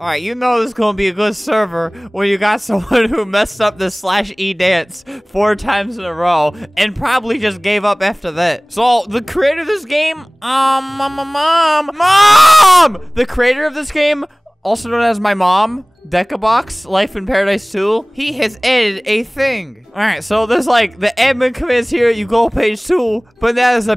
Alright, you know this is gonna be a good server when you got someone who messed up the slash E dance four times in a row and probably just gave up after that. So, the creator of this game, um, mom, mom, mom! The creator of this game, also known as my mom, Decabox, Life in Paradise 2, he has added a thing. Alright, so there's like the admin commands here, you go page 2, but that is a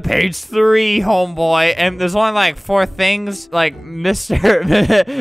page 3, homeboy, and there's only like four things, like Mr.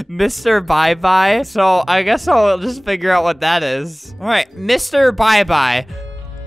Mr. Bye Bye. So I guess I'll just figure out what that is. Alright, Mr. Bye Bye.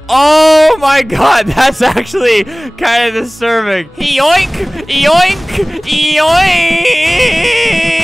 Oh my god, that's actually kind of disturbing. Yoink! Yoink! Yoink!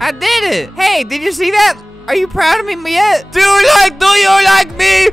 I did it! Hey, did you see that? Are you proud of me yet? Do you like, do you like me?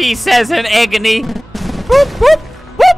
He says in agony. Boop, boop, boop.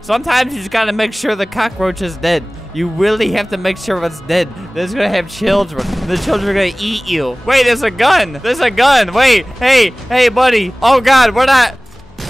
Sometimes you just gotta make sure the cockroach is dead. You really have to make sure it's dead. There's gonna have children. The children are gonna eat you. Wait, there's a gun. There's a gun. Wait, hey, hey, buddy. Oh God, we're not.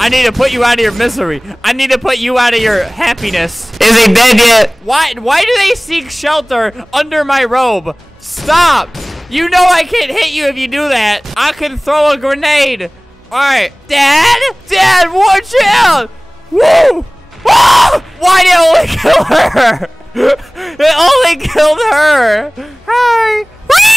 I need to put you out of your misery. I need to put you out of your happiness. Is he dead yet? Why? Why do they seek shelter under my robe? Stop! You know I can't hit you if you do that. I can throw a grenade. All right, Dad. Dad, watch out! Woo! Ah! Why did it only kill her? it only killed her. Hi.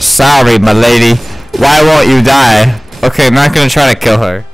Sorry, my lady. Why won't you die? Okay, I'm not gonna try to kill her.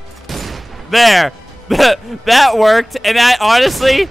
There. that worked, and that honestly,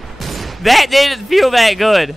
that didn't feel that good.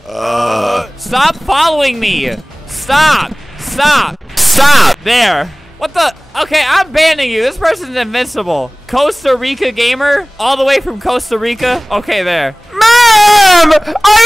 Stop following me. Stop. Stop. Stop. There. What the? Okay, I'm banning you. This person's invincible. Costa Rica gamer, all the way from Costa Rica. Okay, there. Mom! I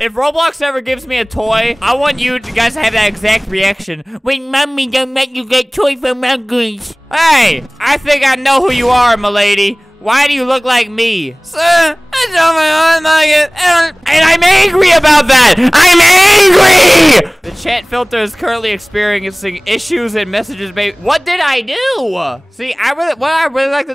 If Roblox ever gives me a toy, I want you guys to have that exact reaction. When mommy don't let you get toy from Uncles. Hey, I think I know who you are, milady. Why do you look like me? Sir, Don't like it. And I'm angry about that. I'm angry! The chat filter is currently experiencing issues and messages made. What did I do? See, I really, what I really like to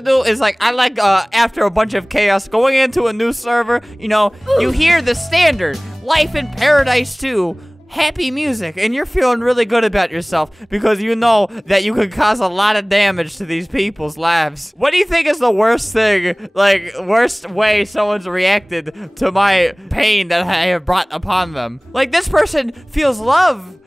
do is like, I like, uh, after a bunch of chaos, going into a new server, you know, you hear the standard, Life in Paradise 2, happy music and you're feeling really good about yourself because you know that you could cause a lot of damage to these people's lives. What do you think is the worst thing, like worst way someone's reacted to my pain that I have brought upon them? Like this person feels love.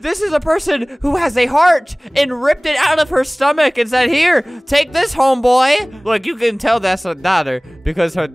This is a person who has a heart and ripped it out of her stomach and said, here, take this homeboy. Look, you can tell that's her daughter because her,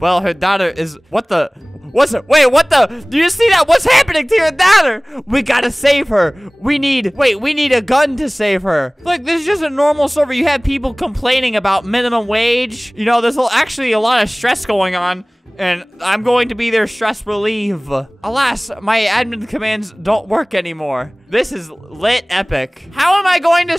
well, her daughter is, what the, What's it? Wait, what the? Do you see that? What's happening to your daughter? We gotta save her. We need, wait, we need a gun to save her. Look, this is just a normal server. You have people complaining about minimum wage. You know, there's actually a lot of stress going on. And I'm going to be their stress relief. Alas, my admin commands don't work anymore. This is lit epic. How am I going to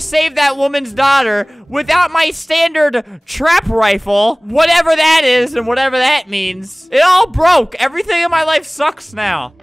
save that woman's daughter without my standard trap rifle? Whatever that is and whatever that means. It all broke. Everything in my life sucks now.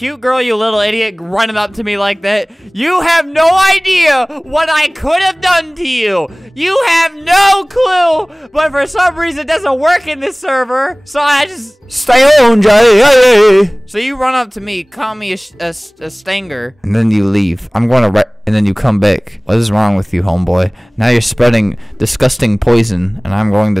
Cute girl, you little idiot, running up to me like that. You have no idea what I could have done to you. You have no clue. But for some reason, it doesn't work in this server. So I just... Stay on, Jay. So you run up to me, call me a, a, a stinger. And then you leave. I'm going to and then you come back. What is wrong with you, homeboy? Now you're spreading disgusting poison, and I'm going to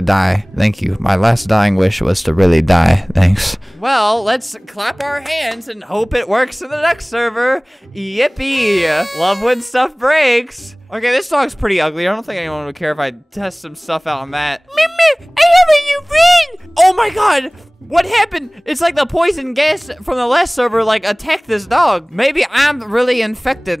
die. Thank you. My last dying wish was to really die. Thanks. Well, let's clap our hands and hope it works in the next server. Yippee! Love when stuff breaks. Okay, this dog's pretty ugly. I don't think anyone would care if I test some stuff out on that. Mimi, I have a new friend! Oh my god! What happened? It's like the poison gas from the last server, like, attacked this dog. Maybe I'm really infected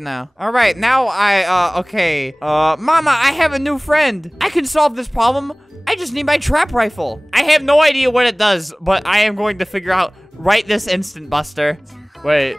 now. All right, now I, uh, okay. Uh, Mama, I have a new friend. I can solve this problem. I just need my trap rifle. I have no idea what it does, but I am going to figure out right this instant, Buster. Wait,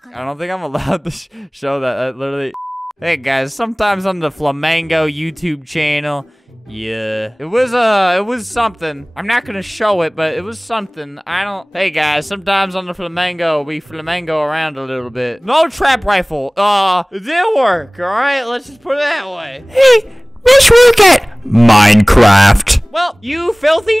I don't think I'm allowed to sh show that. That literally... Hey guys, sometimes on the Flamingo YouTube channel, yeah, it was, uh, it was something. I'm not gonna show it, but it was something. I don't, hey guys, sometimes on the Flamingo, we Flamingo around a little bit. No trap rifle, uh, it didn't work, all right? Let's just put it that way. Hey, where's work at? Minecraft. Well, you filthy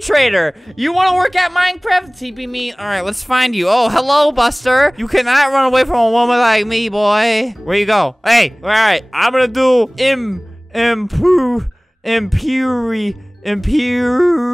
traitor. You want to work at Minecraft? TP me. All right, let's find you. Oh, hello, Buster. You cannot run away from a woman like me, boy. Where you go? Hey, all right. I'm to do im, improve, impuri, imperious.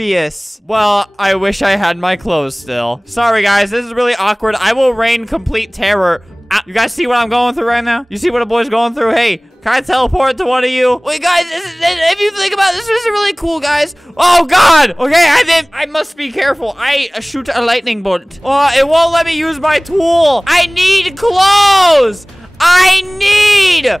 Well, I wish I had my clothes still. Sorry, guys. This is really awkward. I will rain complete terror. Ah, you guys see what I'm going through right now? You see what a boy's going through? Hey, can I teleport to one of you? Wait, guys, this is, if you think about this, this is really cool, guys. Oh, God. Okay, I then I must be careful. I uh, shoot a lightning bolt. Oh, it won't let me use my tool. I need clothes. I need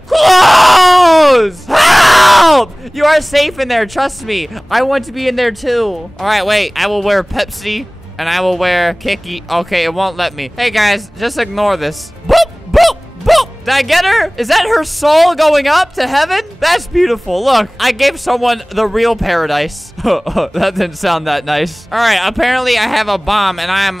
clothes! Help! You are safe in there, trust me. I want to be in there too. All right, wait. I will wear Pepsi and I will wear Kiki. Okay, it won't let me. Hey guys, just ignore this. Boop, boop, boop. Did I get her? Is that her soul going up to heaven? That's beautiful. Look, I gave someone the real paradise. that didn't sound that nice. All right, apparently I have a bomb and I am,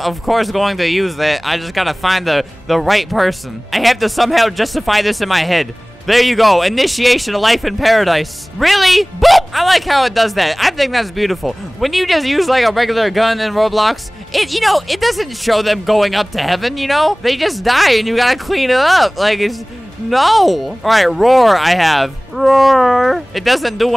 of course, going to use it. I just gotta find the, the right person. I have to somehow justify this in my head. There you go. Initiation of life in paradise. Really? Boop! I like how it does that. I think that's beautiful. When you just use like a regular gun in Roblox, it, you know, it doesn't show them going up to heaven, you know? They just die and you gotta clean it up. Like, it's, no. All right, roar I have. Roar. It doesn't do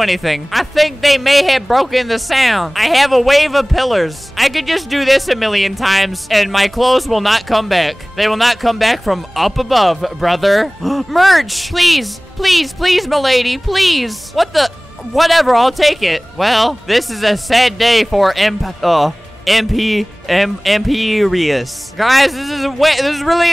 anything. I think they may have broken the sound. I have a wave of pillars. I could just do this a million times and my clothes will not come back. They will not come back from up above, brother. Merch, please, please, please, milady, please. What the? Whatever, I'll take it. Well, this is a sad day for Imp. Uh, MP M Imperious. Guys, this is this is really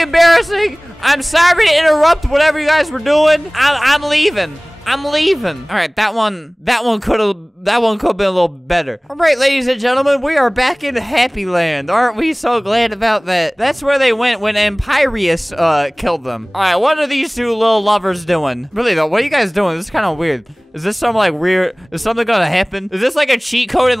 embarrassing. I'm sorry to interrupt whatever you guys were doing. I, I'm leaving. I'm leaving. All right, that one, that one could have, that one could have been a little better. All right, ladies and gentlemen, we are back in Happy Land. Aren't we so glad about that? That's where they went when Empyreus uh, killed them. All right, what are these two little lovers doing? Really though, what are you guys doing? This is kind of weird. Is this some like weird, is something gonna happen? Is this like a cheat code in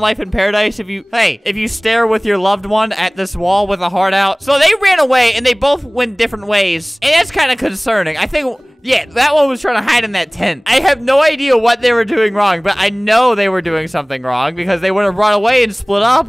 Life in Paradise? If you, hey, if you stare with your loved one at this wall with a heart out. So they ran away and they both went different ways. And that's kind of concerning. I think yeah, that one was trying to hide in that tent. I have no idea what they were doing wrong, but I know they were doing something wrong because they would have run away and split up.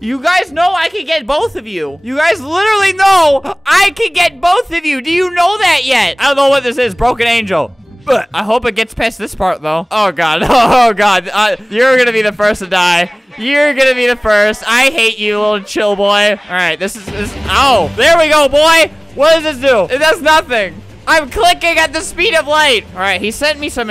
You guys know I can get both of you. You guys literally know I can get both of you. Do you know that yet? I don't know what this is. Broken Angel. But I hope it gets past this part, though. Oh, God. Oh, God. Uh, you're going to be the first to die. You're going to be the first. I hate you, little chill boy. All right, this is... This, oh, there we go, boy. What does this do? It does nothing. I'm clicking at the speed of light. All right, he sent me some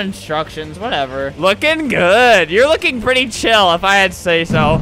instructions, whatever. Looking good. You're looking pretty chill, if I had to say so.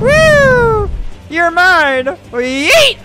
Woo! You're mine. Yeet!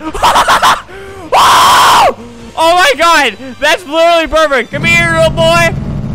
oh my god, that's literally perfect. Come here, little boy.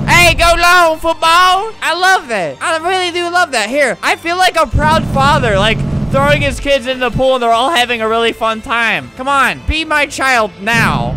Hey, go long, football. I love that. I really do love that. Here, I feel like a proud father, like throwing his kids in the pool and they're all having a really fun time. Come on, be my child now.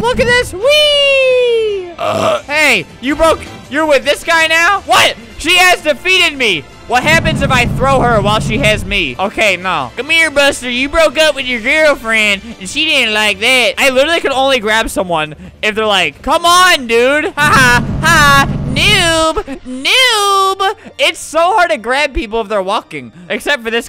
Look at this. Whee! Uh. Hey, you broke. You're with this guy now? What? She has defeated me. What happens if I throw her while she has me? Okay, no. Come here, Buster. You broke up with your girlfriend, and she didn't like that. I literally could only grab someone if they're like, come on, dude. Ha ha ha. Noob. Noob. It's so hard to grab people if they're walking. Except for this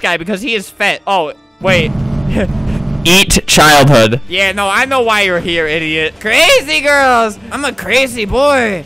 guy because he is fat. Oh, wait. Eat childhood. Yeah, no, I know why you're here, idiot. Crazy girls. I'm a crazy boy.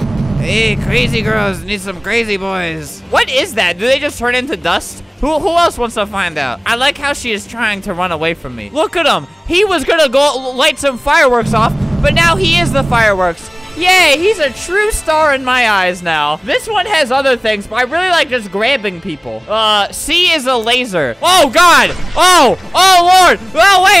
Hey, crazy girls need some crazy boys. What is that? Do they just turn into dust? Who, who else wants to find out? I like how she is trying to run away from me. Look at him. He was gonna go light some fireworks off, but now he is the fireworks. Yay, he's a true star in my eyes now. This one has other things, but I really like just grabbing people. Uh, C is a laser. Oh, God. Oh, oh, Lord. Oh, wait,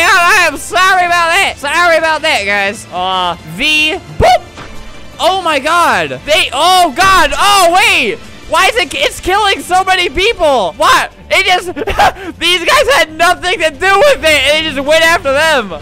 I, I am sorry about that. Sorry about that, guys. Uh, V, boop. Oh, my God. They, oh, God. Oh, wait. Why is it, it's killing so many people? What? It just, these guys had nothing to do with it, it just went after them.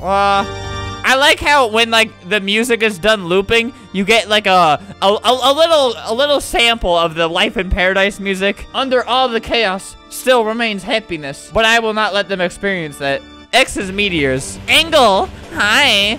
Uh... I like how when like the music is done looping, you get like a, a, a, little a little sample of the Life in Paradise music. Under all the chaos, still remains happiness, but I will not let them experience that. X is meteors. Angle, hi.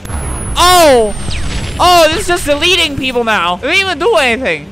Oh, Oh, this is just deleting people now. It didn't even do anything.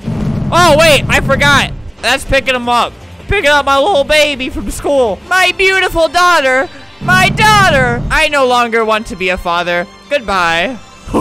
Oh, wait, I forgot. That's picking them up. Picking up my little baby from school. My beautiful daughter. My daughter. I no longer want to be a father. Goodbye.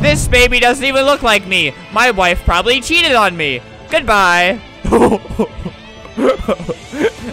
this baby doesn't even look like me. My wife probably cheated on me. Goodbye.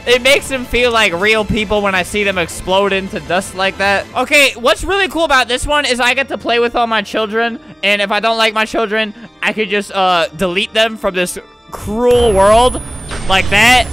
it makes them feel like real people when I see them explode into dust like that. Okay, what's really cool about this one is I get to play with all my children, and if I don't like my children, I could just uh, delete them from this cruel world. Like that.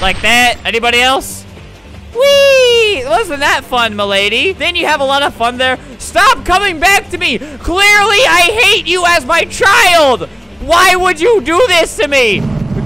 Like that. Anybody else? Whee! Wasn't that fun, milady? Then you have a lot of fun there. Stop coming back to me! Clearly, I hate you as my child! Why would you do this to me?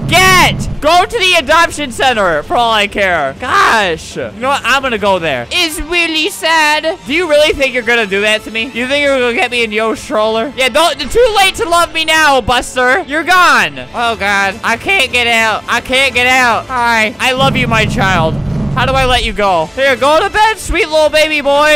Get! Go to the adoption center for all I care. Gosh. You know what? I'm gonna go there. It's really sad. Do you really think you're gonna do that to me? You think you're gonna get me in your stroller? Yeah, don't. Too late to love me now, Buster. You're gone. Oh, God. I can't get out. I can't get out. Hi. I love you, my child. How do I let you go? Here, go to bed, sweet little baby boy.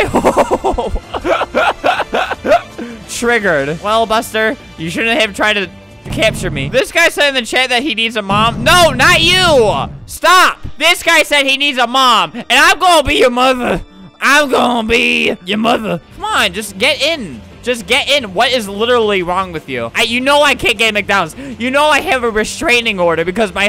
Triggered. Well, Buster, you shouldn't have tried to capture me. This guy said in the chat that he needs a mom. No, not you. Stop. This guy said he needs a mom, and I'm gonna be your mother. I'm gonna be your mother. Come on, just get in. Just get in. What is literally wrong with you? I, you know I can't get McDonald's. You know I have a restraining order because my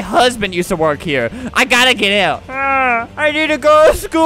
husband used to work here. I gotta get out. Ah, I need to go to school.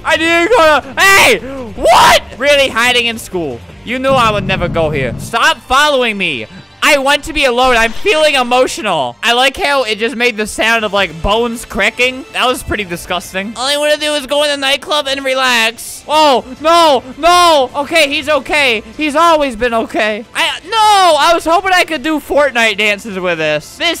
I need to go to... Hey! What? Really hiding in school. You knew I would never go here. Stop following me. I want to be alone. I'm feeling emotional. I like how it just made the sound of like bones cracking. That was pretty disgusting. All I want to do is go in the nightclub and relax. Oh, no, no. Okay, he's okay. He's always been okay. I No, I was hoping I could do Fortnite dances with this. This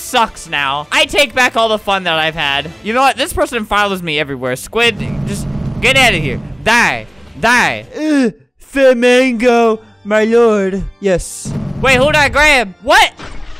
sucks now. I take back all the fun that I've had. You know what? This person follows me everywhere. Squid, just get out of here. Die. Die. Ugh, flamingo, my lord. Yes. Wait, who did I grab? What?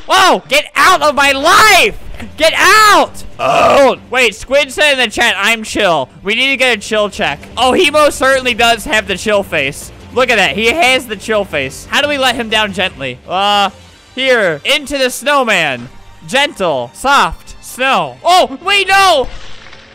Whoa, get out of my life! Get out! Oh, wait, Squid said in the chat, I'm chill. We need to get a chill check. Oh, he most certainly does have the chill face. Look at that, he has the chill face. How do we let him down gently? Uh, here, into the snowman. Gentle, soft, snow. Oh, wait, no!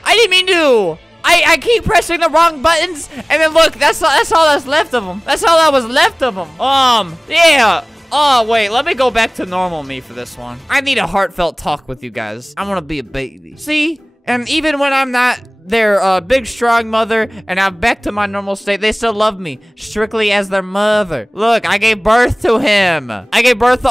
I didn't mean to! I, I keep pressing the wrong buttons, and then look, that's all, that's all that's left of them. That's all that was left of them. Um, yeah. Oh, wait, let me go back to normal me for this one. I need a heartfelt talk with you guys. I want to be a baby. See? And even when I'm not their uh, big, strong mother and I'm back to my normal state, they still love me strictly as their mother. Look, I gave birth to him. I gave birth to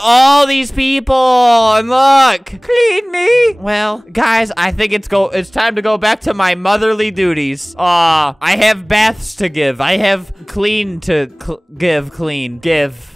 all these people. And look, clean me. Well, guys, I think it's go. It's time to go back to my motherly duties. Uh, I have baths to give. I have clean to cl give, clean, give.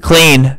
Clean.